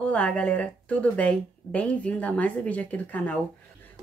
Olá galera, tudo bem? Bem-vindo a mais um vídeo aqui do canal.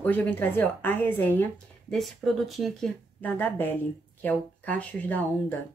Hoje eu vim trazer ó, a resenha desse produtinho aqui da Dabelle, que é o Cachos da Onda.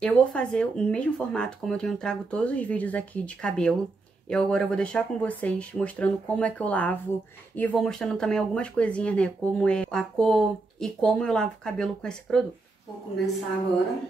Eu vou fazer o mesmo formato como eu tenho trago todos os vídeos aqui de cabelo. Eu agora vou deixar com vocês mostrando como é que eu lavo e vou mostrando também algumas coisinhas, né? Como é a cor e como eu lavo o cabelo com esse produto. Vou começar agora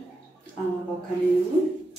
a lavar o cabelo.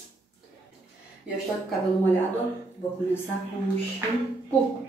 Já estou com o cabelo molhado, vou começar com o shampoo.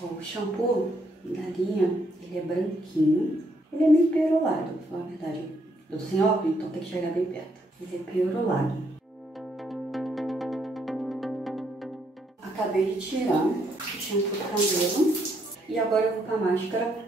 O shampoo da linha, ele é branquinho. Ele é meio perolado, pra falar a verdade. Eu tô sem óculos, então tem que chegar bem perto. Ele é perolado. Acabei de tirar o shampoo do cabelo. E agora eu vou pra máscara.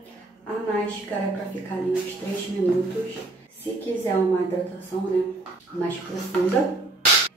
A máscara é pra ficar ali uns 3 minutos. Se quiser uma hidratação, né, mais profunda,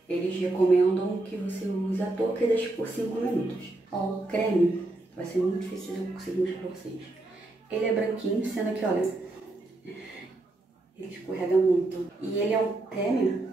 eles recomendam que você use a touca e deixe por 5 minutos. Ó, o creme vai ser muito difícil eu conseguir mostrar pra vocês. Ele é branquinho, sendo que, olha, ele escorrega muito. E ele é um creme,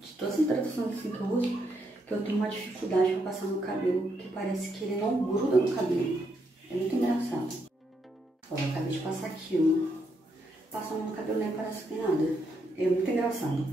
de todas as hidratações assim que eu uso, que eu tenho uma dificuldade pra passar no cabelo, que parece que ele não gruda no cabelo. É muito engraçado. Ó, eu acabei de passar aqui, ó. Passando no cabelo nem parece que tem nada. É muito engraçado.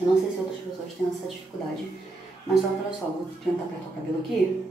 Eu não sei se outras pessoas têm essa dificuldade, mas olha só, vou tentar apertar o cabelo aqui.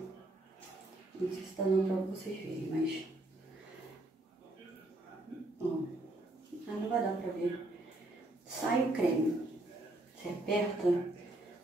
Não sei se tá dando pra vocês verem, mas... Ó, ah, não vai dar pra ver. Sai o creme. Você aperta,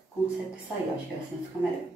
consegue sair. Acho que assim fica melhor.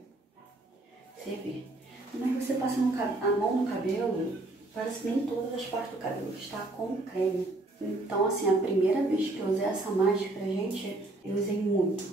Você vê. Mas você passa a mão no cabelo, parece nem todas as partes do cabelo está com creme. Então, assim, a primeira vez que eu usei essa máscara, gente, eu usei muito.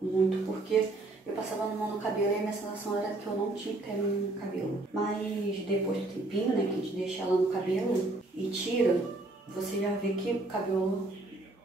Muito, porque eu passava a mão no cabelo e a minha sensação era que eu não tinha creme no cabelo. Mas depois do tempinho, né, que a gente deixa ela no cabelo e tira, você já vê que o cabelo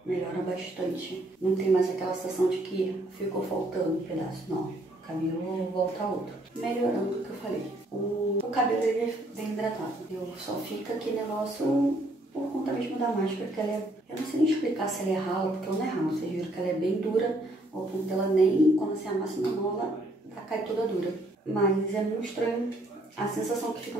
melhora bastante. Não tem mais aquela sensação de que ficou faltando um pedaço, não. O cabelo volta outro. Melhorando o que eu falei. O, o cabelo ele é bem hidratado. Eu só fica aquele negócio por conta mesmo da máscara, porque ela é... Eu não sei nem explicar se ela é rala, porque ela não é rala. Vocês viram que ela é bem dura, ao ponto dela nem... Quando você amassa na mão, ela cai toda dura. Mas é muito estranho a sensação que fica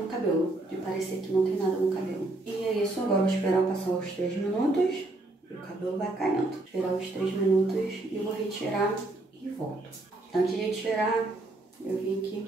no cabelo, de parecer que não tem nada no cabelo. E é isso, agora eu vou esperar passar os 3 minutos o cabelo vai caindo. Esperar os 3 minutos e vou retirar e volto. Antes de tirar, eu vim aqui...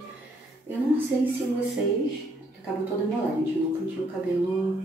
Eu não sei se vocês... Acabou todo embolado, gente. Não pintei o cabelo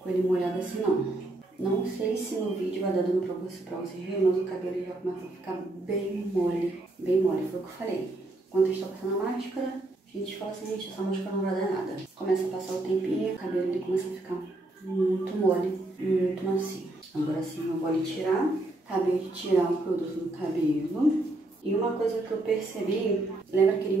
ele molhado assim, não. Não sei se no vídeo vai dar dando pra, você, pra vocês verem, mas o cabelo já começa a ficar bem mole. Bem mole, foi o que eu falei. Quando eu estou passando a máscara, a gente fala assim, gente, essa máscara não vai dar nada. Começa a passar o tempinho, o cabelo ele começa a ficar muito mole, muito macio. Agora sim eu vou tirar. Acabei de tirar o produto do cabelo. E uma coisa que eu percebi, lembra aquele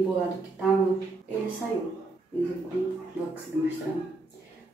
embolado que tava? Ele saiu. Não vou conseguir mostrar.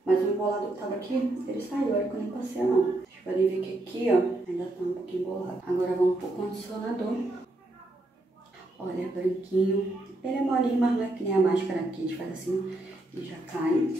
Mas o embolado que tava aqui, ele saiu, olha que eu nem passei não. Vocês podem ver que aqui, ó, ainda tá um pouquinho embolado. Agora vamos pro condicionador. Olha, branquinho. Ele é molinho, mas não é que nem a máscara aqui. A gente faz assim e já cai.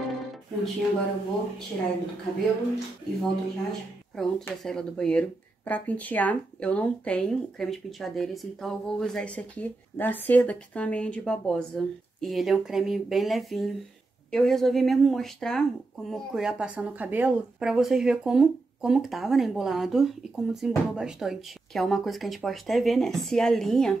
Prontinho, agora eu vou tirar ele do cabelo e volto já. Pronto, já saí lá do banheiro. Pra pentear, eu não tenho creme de pentear deles, então eu vou usar esse aqui da Seda, que também é de babosa. E ele é um creme bem levinho. Eu resolvi mesmo mostrar como eu ia passar no cabelo, pra vocês verem como, como que tava, né, embolado, e como desembolou bastante. Que é uma coisa que a gente pode até ver, né, se a linha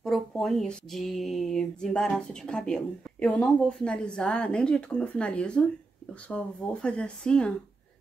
propõe isso de desembaraço de cabelo. Eu não vou finalizar nem do jeito como eu finalizo, eu só vou fazer assim, ó,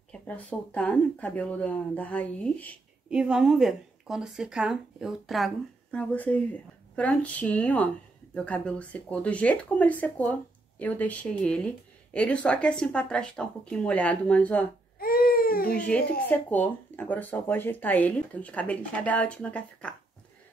que é pra soltar, né, o cabelo da, da raiz. E vamos ver. Quando secar, eu trago pra vocês verem. Prontinho, ó. Meu cabelo secou. Do jeito como ele secou, eu deixei ele. Ele só que assim pra trás tá um pouquinho molhado, mas ó... Do jeito que secou. Agora eu só vou ajeitar ele. Tem uns cabelinhos rebeldes que não quer ficar.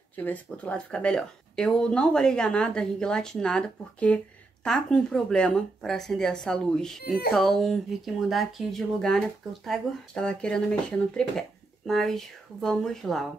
Deixa eu ver se pro outro lado fica melhor. Eu não vou ligar nada, ring light, nada, porque tá com um problema para acender essa luz. Então, tive que mudar aqui de lugar, né? Porque o Tiger estava querendo mexer no tripé. Mas vamos lá, ó.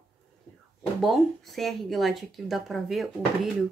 O bom, sem a ring light aqui, dá pra ver o brilho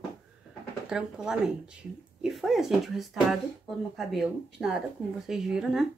tranquilamente. E foi assim, gente, o resultado do meu cabelo. Nada, como vocês viram, né?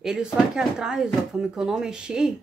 Ele só aqui atrás, ó, como que eu não mexi,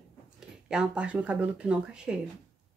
é uma parte do meu cabelo que não cacheia.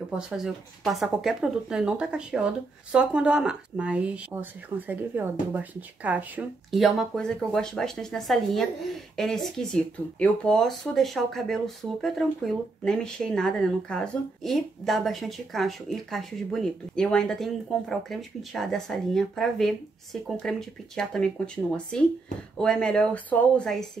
Eu posso fazer, passar qualquer produto, né? Não tá cacheado, só quando eu amasso. Mas, ó, vocês conseguem ver, ó, deu bastante cacho. E é uma coisa que eu gosto bastante nessa linha, é nesse quesito. Eu posso deixar o cabelo super tranquilo, nem mexer em nada, né, no caso, e dar bastante cacho, e cachos bonitos. Eu ainda tenho que comprar o creme de pentear dessa linha pra ver se com creme de pentear também continua assim, ou é melhor eu só usar esse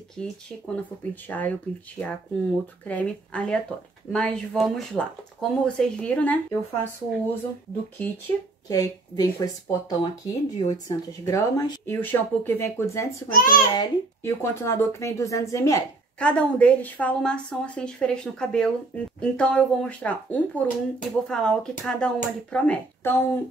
kit, quando eu for pentear, eu pentear com outro creme aleatório. Mas vamos lá. Como vocês viram, né? Eu faço uso do kit, que vem com esse potão aqui de 800 gramas. E o shampoo que vem com 250 ml. E o condicionador que vem 200 ml. Cada um deles fala uma ação assim diferente no cabelo. Então eu vou mostrar um por um e vou falar o que cada um ali promete. Então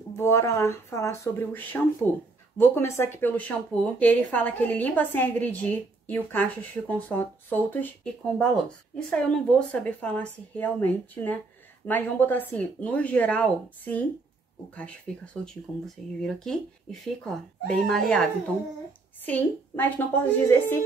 bora lá falar sobre o shampoo. Vou começar aqui pelo shampoo, que ele fala que ele limpa sem agredir e os cachos ficam soltos e com balanço. Isso aí eu não vou saber falar se realmente, né? Mas vamos botar assim, no geral, sim, o cacho fica soltinho, como vocês viram aqui, e fica, ó, bem maleável. Então, sim, mas não posso dizer se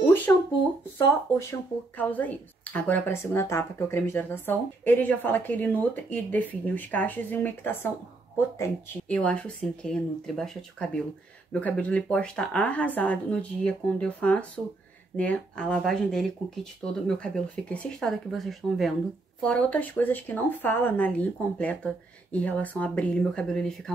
o shampoo, só o shampoo causa isso. Agora para a segunda etapa, que é o creme de hidratação, ele já fala que ele nutre e define os cachos em uma equitação potente. Eu acho sim que ele nutre bastante o cabelo. Meu cabelo ele pode estar arrasado no dia quando eu faço, né, a lavagem dele com o kit todo, meu cabelo fica esse estado que vocês estão vendo. Fora outras coisas que não fala na linha completa em relação a brilho, meu cabelo ele fica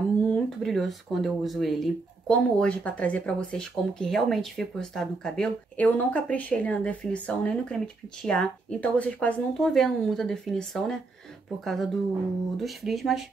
muito brilhoso quando eu uso ele. Como hoje, para trazer para vocês como que realmente fica o resultado no cabelo, eu não caprichei na definição, nem no creme de pentear. Então vocês quase não estão vendo muita definição, né? Por causa do, dos frios, mas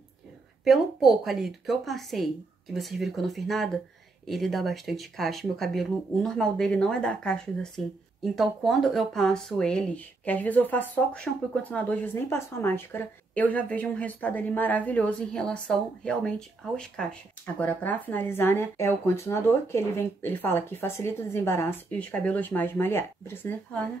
pelo pouco ali do que eu passei, que vocês viram que eu não fiz nada, ele dá bastante cacho. Meu cabelo, o normal dele não é dar cachos assim. Então, quando eu passo eles, que às vezes eu faço só com shampoo e condicionador, às vezes nem passo a máscara, eu já vejo um resultado ali maravilhoso em relação realmente aos cachos. Agora, para finalizar, né, é o condicionador, que ele vem, ele fala que facilita o desembaraço e os cabelos mais maleáveis. Não precisa nem falar, né?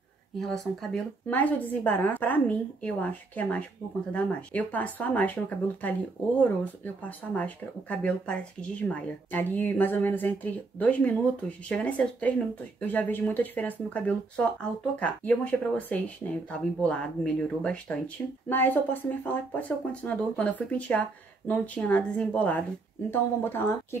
Em relação ao cabelo. Mas o desembaraço, pra mim, eu acho que é mais por conta da máscara. Eu passo a máscara, o cabelo tá ali horroroso. Eu passo a máscara, o cabelo parece que desmaia. Ali, mais ou menos entre dois minutos, chegando nesse três minutos, eu já vejo muita diferença no meu cabelo só ao tocar. E eu mostrei pra vocês, né? Eu tava embolado, melhorou bastante. Mas eu posso também falar que pode ser o condicionador. Quando eu fui pentear, não tinha nada desembolado. Então vamos botar lá que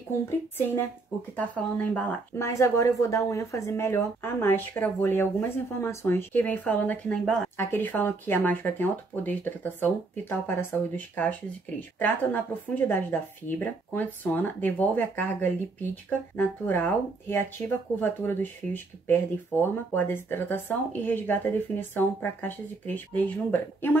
cumpre sim, né? O que tá falando na embalagem. Mas agora eu vou dar um ênfase melhor à máscara. Vou ler algumas informações que vem falando aqui na embalagem. Aqui eles falam que a máscara tem alto poder de hidratação, vital para a saúde dos cachos e crispos. Trata na profundidade da fibra, condiciona, devolve a carga lipídica natural, reativa a curvatura dos fios que perdem forma com a desidratação e resgata a definição para cachos e crispos deslumbrando. E uma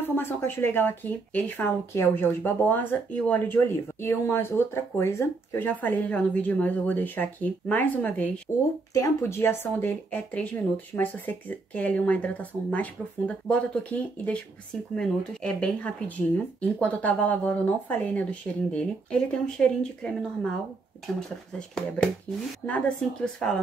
informação que eu acho legal aqui, eles falam que é o gel de babosa e o óleo de oliva. E uma outra coisa, que eu já falei já no vídeo, mas eu vou deixar aqui mais uma vez. O tempo de ação dele é 3 minutos, mas se você quer ali uma hidratação mais profunda, bota toquinho e deixa por 5 minutos. É bem rapidinho. Enquanto eu tava lavando, eu não falei, né, do cheirinho dele. Ele tem um cheirinho de creme normal, Vou mostrar pra vocês que ele é branquinho. Nada assim que você fala,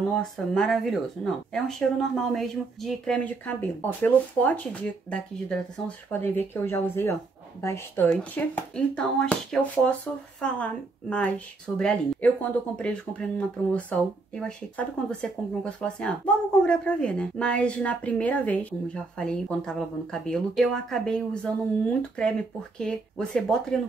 nossa, maravilhoso. Não. É um cheiro normal mesmo de creme de cabelo. Ó, pelo pote de, daqui de hidratação, vocês podem ver que eu já usei, ó, bastante. Então, acho que eu posso falar mais sobre a linha. Eu, quando eu comprei, eu comprei numa promoção. Eu achei... Sabe quando você compra uma coisa e fala assim, ah, vamos comprar pra ver, né? Mas na primeira vez, como já falei quando tava lavando o cabelo, eu acabei usando muito creme porque você bota ele no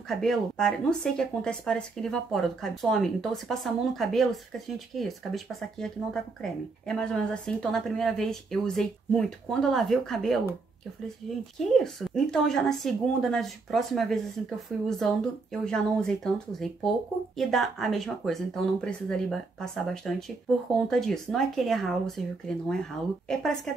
cabelo, para... não sei o que acontece, parece que ele evapora do cabelo, some. Então, você passa a mão no cabelo, você fica assim, gente, que isso? Acabei de passar aqui, aqui não tá com creme. É mais ou menos assim. Então, na primeira vez, eu usei muito. Quando eu lavei o cabelo, eu falei assim, gente, que isso? Então, já na segunda, nas próximas vezes assim que eu fui usando, eu já não usei tanto, usei pouco. E dá a mesma coisa, então não precisa ali passar bastante por conta disso. Não é que ele é ralo, você viu que ele não é ralo. É, parece que é a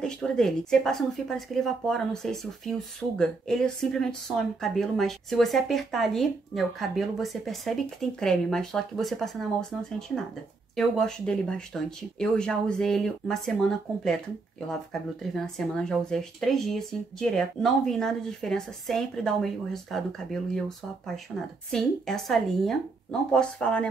textura dele. Você passa no fio, parece que ele evapora, não sei se o fio suga. Ele simplesmente some o cabelo, mas se você apertar ali, né, o cabelo, você percebe que tem creme, mas só que você passa na mão, você não sente nada. Eu gosto dele bastante. Eu já usei ele uma semana completa. Eu lavo o cabelo três vezes na semana, já usei os três dias, assim, direto. Não vi nada de diferença, sempre dá o mesmo resultado no cabelo e eu sou apaixonada. Sim, essa linha não posso falar, né,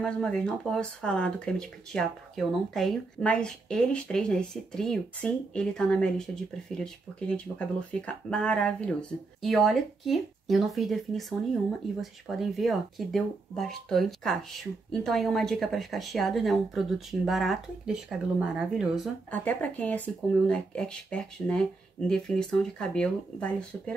mais uma vez, não posso falar do creme de pentear porque eu não tenho, mas eles três, né, esse trio, sim, ele tá na minha lista de preferidos porque, gente, meu cabelo fica maravilhoso. E olha que Eu não fiz definição nenhuma e vocês podem ver, ó, que deu bastante cacho. Então aí uma dica para as cacheadas, né? Um produtinho barato que deixa o cabelo maravilhoso. Até para quem é assim como eu, né, expert, né? Definição de cabelo, vale super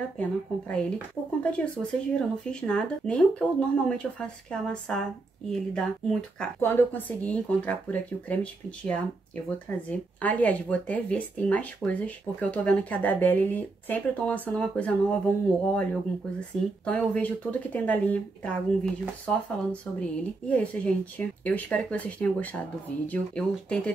a pena comprar ele. Por conta disso, vocês viram, eu não fiz nada, nem o que eu normalmente eu faço que é amassar e ele dá muito caro. Quando eu conseguir encontrar por aqui o creme de pentear, eu vou trazer. Aliás, vou até ver se tem mais coisas, porque eu tô vendo que a da Belle, ele sempre estão lançando uma coisa nova, um óleo, alguma coisa assim. Então eu vejo tudo que tem da linha, trago um vídeo só falando sobre ele. E é isso, gente. Eu espero que vocês tenham gostado do vídeo. Eu tentei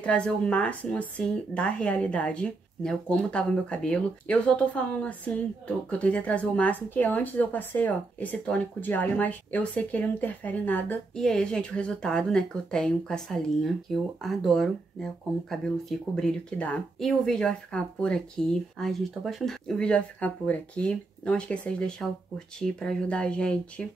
trazer o máximo, assim, da realidade né? Como tava meu cabelo. Eu só tô falando assim, tô, que eu tentei trazer o máximo, que antes eu passei, ó, esse tônico de alho, mas eu sei que ele não interfere em nada. E aí, gente, o resultado, né, que eu tenho com essa linha, que eu adoro, né, como o cabelo fica, o brilho que dá. E o vídeo vai ficar por aqui. Ai, gente, tô apaixonada. O vídeo vai ficar por aqui. Não esqueça de deixar o curtir para ajudar a gente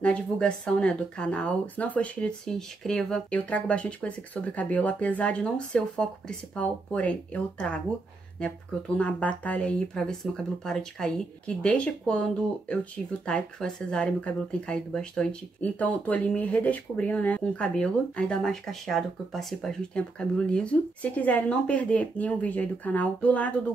na divulgação, né, do canal. Se não for inscrito, se inscreva. Eu trago bastante coisa aqui sobre o cabelo, apesar de não ser o foco principal, porém, eu trago né? Porque eu tô na batalha aí pra ver se meu cabelo para de cair. Que desde quando eu tive o type, que foi a cesárea, meu cabelo tem caído bastante. Então eu tô ali me redescobrindo, né? Com o cabelo, ainda mais cacheado, porque eu passei bastante tempo cabelo liso. Se quiserem não perder nenhum vídeo aí do canal, do lado do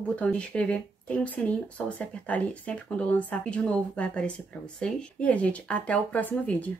botão de inscrever, tem um sininho, só você apertar ali, sempre quando eu lançar vídeo novo vai aparecer pra vocês. E, gente, até o próximo vídeo.